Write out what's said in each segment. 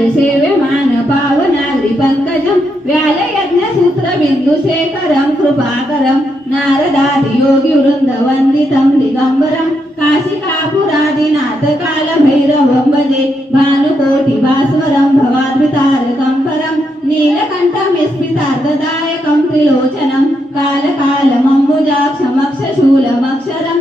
सेव्यमान पावनाग्रि पङ्कजं व्यालयज्ञसूत्रबिन्दुशेखरं कृपाकरं नारदादि योगिवृन्दवन्दितं दिगम्बरं काशिकापुरादिनाथकालभैरवं भजे भानुकोटिभास्वरं भवाद्वितारकं परं नीलकण्ठं स्मितार्धदायकं त्रिलोचनं कालकालमम्बुजाक्षमक्षशूलमक्षरं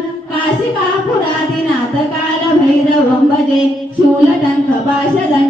काशिकापुरादिनाथकालभैरवं भजे शूलटङ्कपाशदण्डपानिमादिकारणं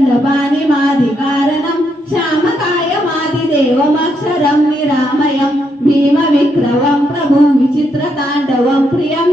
श्यामकायमादिदेवमक्षरं निरामयं भीमविक्रमं प्रभु विचित्रताण्डवं प्रियं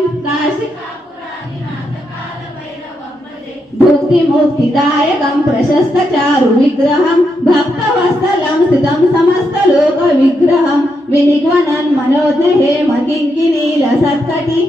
भुक्तिमुक्तिदायकं प्रशस्तचारु विग्रहं भक्तवत्सलं स्थितं समस्तलोकविग्रहं विनिग्वनन् मनोज्ञहेम किङ्किनीलसत्कटि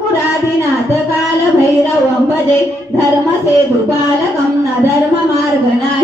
पुरादिनाथकालभैरवं भजे धर्मसेतुपालकं न धर्ममार्गनाशकं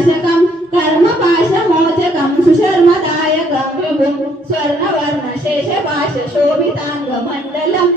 स्वर्णवर्णशेषपाश शोभिताङ्गमण्डलम्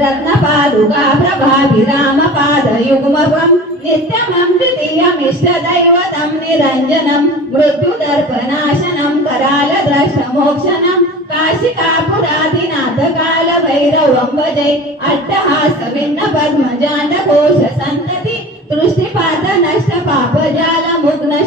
रत्नपादुका प्रभाभिरामपादयुग्मवम् नित्यमं तृतीयमिष्टदैवतं निरञ्जनं मृत्युदर्पनाशनं करालद्रष्टमोक्षणं काशिकापुराधिनाथकालभैरवं भजे अट्टहासविन्न पद्मजाण्डकोश सन्तति दृष्टिपात नष्ट पाप पापजाल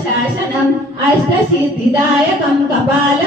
शासनम् अष्टसिद्धिदायकम् काल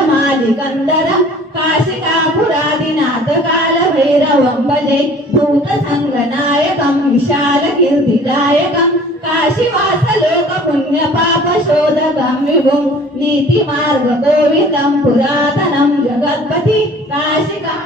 काशिकापुरादिनाथकालभैरवम् भजे भूतसङ्गनायकम् विशालकीर्तिदायकम् काशिवासलोकपुण्यपापशोधकम् विभुम् नीतिमार्गगोविन्दम् पुरातनम् जगत्पति काशिका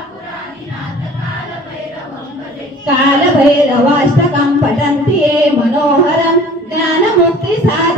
कालभैरवाष्टकम् पठन्ति ये मनोहरम् ज्ञानमुक्तिसार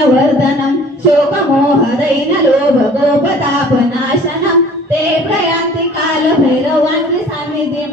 పుణ్యవర్ధనం శోకమోహదైన లోభ గోపతాపనాశనం తే ప్రయాంతి కాల భైరవాన్ని సన్నిధిం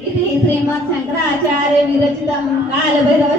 ఇది శ్రీమత్ శంకరాచార్య విరచితం కాలభైరవ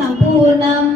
సంపూర్ణం